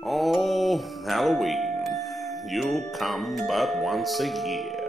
Oh, Halloween, you come but once a year,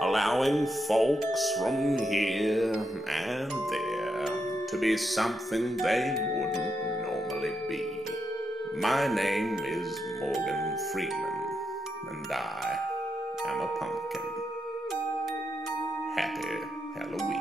allowing folks from here and there to be something they wouldn't normally be. My name is Morgan Freeman, and I am a pumpkin. Happy Halloween.